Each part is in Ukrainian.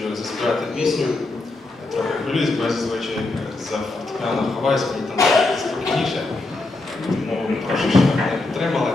вирішую заспівати пісню. Я трохи хвилююсь, бо я зазвичай за фортепіано ховаюсь, мені там спокійніше. Тому прошу, щоб мене підтримали.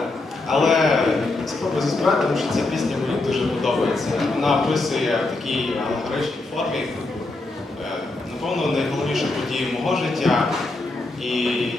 Але спробую заспівати, тому що ця пісня мені дуже подобається. Вона описує в такій алегоричній формі, е, напевно, найголовніші події мого життя. І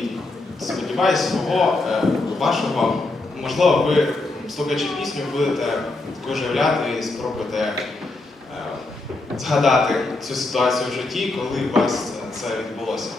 сподіваюся, свого е, вашого, можливо, ви, слухаючи пісню, будете також уявляти і спробуєте е, згадати цю ситуацію в житті, коли у вас це відбулося.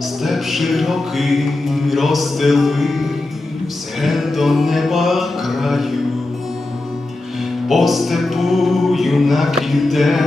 Степ широкий розстелився до неба краю, по степу юнак іде,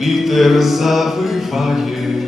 вітер завиває,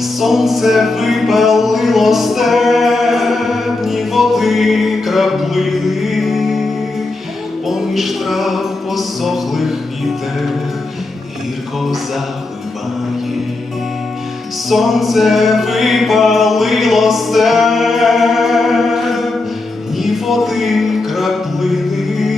сонце випалило степні води краплини, поміж трав посохлих вітер гірко заливає. Сонце випалило степ, ні води краплини,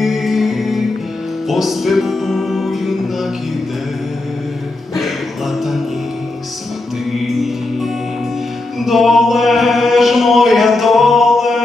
по степу юнак іде, Доле моя доле,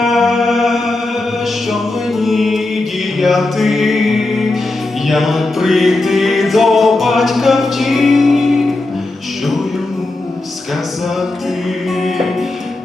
що мені діяти, як прийти до батька в дім, що йому сказати,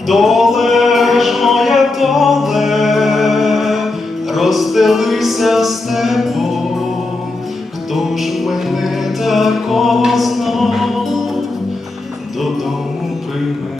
доле моя доле, розстелися степом, хто ж мене такого знов додому прийме.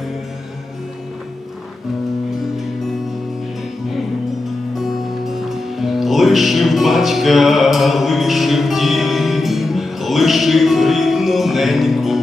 Батька, лишив дім, лишив рідну неньку,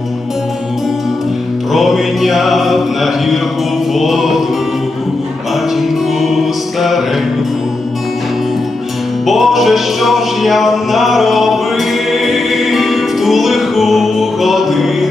проміняв на гірку воду матінку стареньку. Боже, що ж я наробив ту лиху годину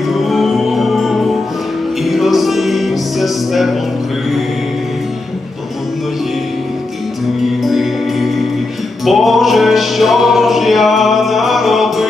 Що ж я наробив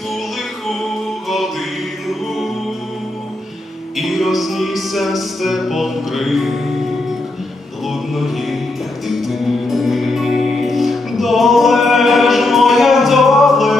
ту лиху годину і рознісся степом крик блудної дитини. Доле моя доле,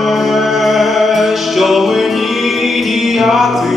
що мені діяти,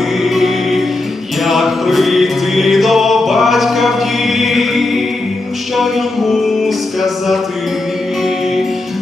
як прийти до батька в дім, що йому сказати,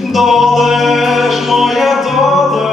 доле ж моя доле,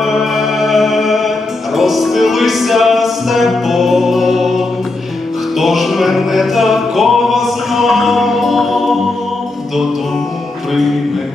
розстелися степом, хто ж мене такого знов додому прийме.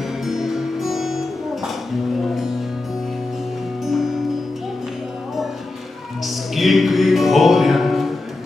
Скільки горя,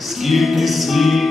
скільки слів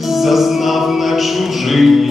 зазнав на чужині,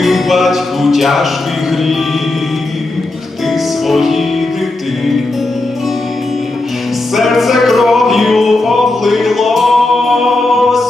прости, батьку, тяжкий гріх, ти своїй дитині, серце кров'ю облилось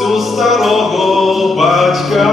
у старого батька,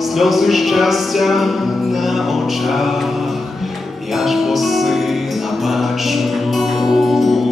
сльози щастя на очах, я ж по сина бачу,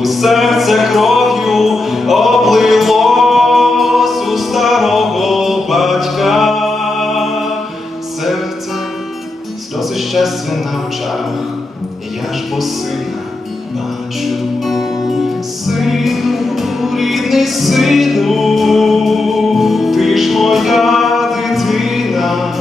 серце кров'ю сльози щастя на очах, я ж по сина бачу, сину, рідний сину, ти ж моя дитина,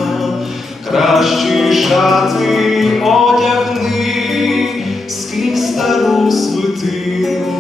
кращі шати одягни, скинь стару свитину,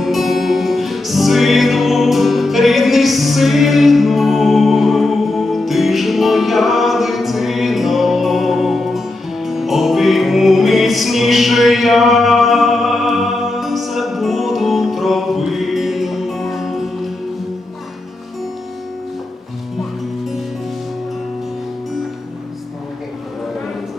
міцніше я